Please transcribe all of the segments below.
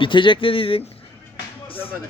Bitecek dediydin.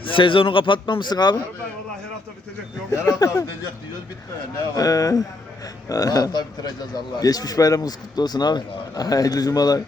Sezonu kapatmamışsın abi. Vallahi her hafta bitecek diyorum. Her hafta bitecek diyoruz bitmiyor. Ne var? Ee, Her hafta bitireceğiz Allah'a. geçmiş bayramınız kutlu olsun abi. Hayırlı cumalar.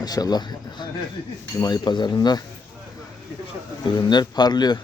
Maşallah. Cumayı pazarında ürünler parlıyor.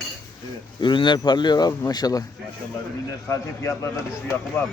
Ürünler parlıyor abi maşallah. Maşallah ürünler kalite fiyatlarına düştü Yakup abi.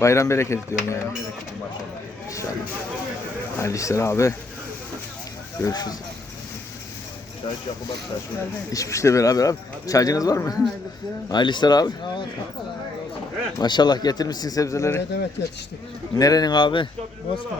Bayram bereketi diyorum yani. Maşallah. İnşallah. Hayırlı işler abi. Görüşürüz. Çay Yakup abi çay. İçmişle beraber abi. Çaycınız var mı? Hayırlı işler abi. Maşallah getirmişsin sebzeleri. Evet evet yetiştik. Nerenin abi? Bozkır,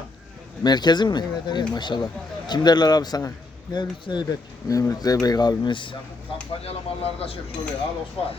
Merkezin mi? Evet, evet. İyi, maşallah. Kim derler abi sana? Mevlüt Zeybek. Mehmet Zeybek abimiz. Kampanyalı malları da çek şöyle. Al Osman.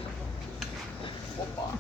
Hoppa.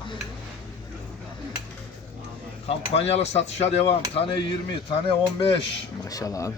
Kampanyalı satışa devam. Tane 20, tane 15. Maşallah abi.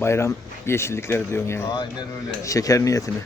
Bayram yeşillikleri diyorsun yani. Aynen öyle. Şeker niyetine.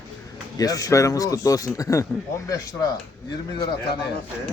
Geçmiş Her bayramımız şey kutlu olsun. 15 lira, 20 lira tane.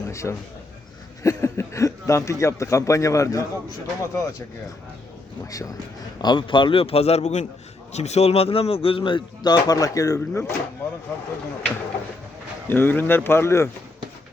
maşallah. Dumping yaptı. Kampanya var diyor. Şu domatı da çekiyor. Maşallah. Abi parlıyor. Pazar bugün kimse olmadığına ama gözüme daha parlak geliyor bilmiyorum ki. Malın kalite Ya ürünler parlıyor.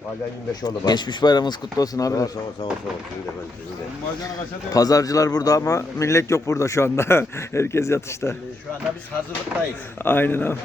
Hala 25 oldu bak. Geçmiş bayramımız kutlu olsun abi. Sağ ol sağ ol sağ ol. Şimdi de ben şimdi de. Pazarcılar burada ama millet yok burada şu anda. Herkes yatışta. Şu anda biz hazırlıktayız. Aynen abi.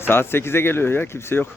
Saat 8'e geliyor ya kimse yok.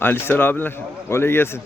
Alistar abiler. Kolay gelsin.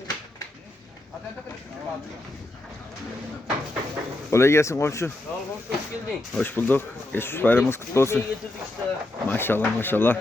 Kolay gelsin komşu. Hoş bulduk. Geçmiş bayramımız kutlu olsun. Maşallah maşallah.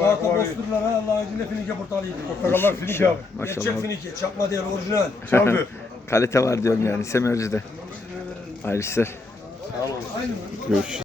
Zaten bozkırlara Allah'ın izniyle finike portalıydı. Portakallar finik abi. Maşallah. Gerçek finike, çakma değil, orijinal. Çaldı. Kalite var diyorsun yani Semerci'de. Hayırlı işler. Görüşürüz.